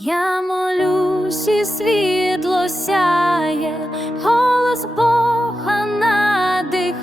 Я молюсь, і світло сяє, голос Бога надихає,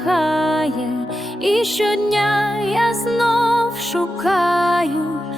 і щодня я знов шукаю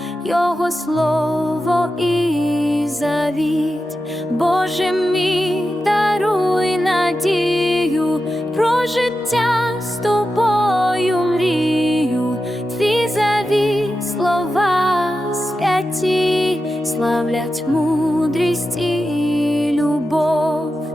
Слово і завіт. Боже мій, даруй надію про життя з тобою мрію, твій завіт слова святі, славлять мудрість і любов.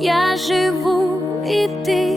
Я живу, і ти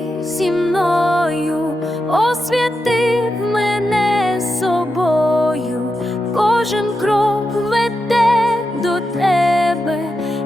кожен крок веде до тебе,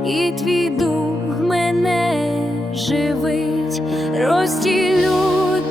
і твій дух мене живить, розділю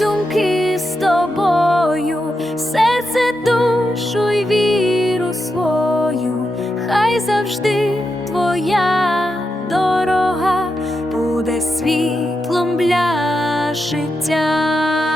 думки з тобою, серце, душу й віру свою, хай завжди твоя дорога буде світлом для життя.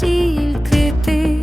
Тільки ти,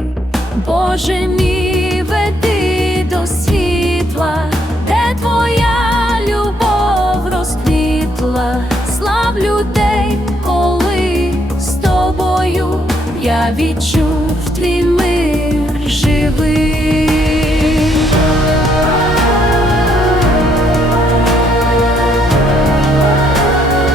Боже мій веди до світла, де твоя любов розквітла, слав людей, коли з тобою я відчув твій мир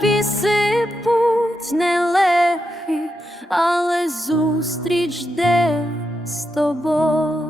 завіси путь нелегкий, але зустріч де з тобою.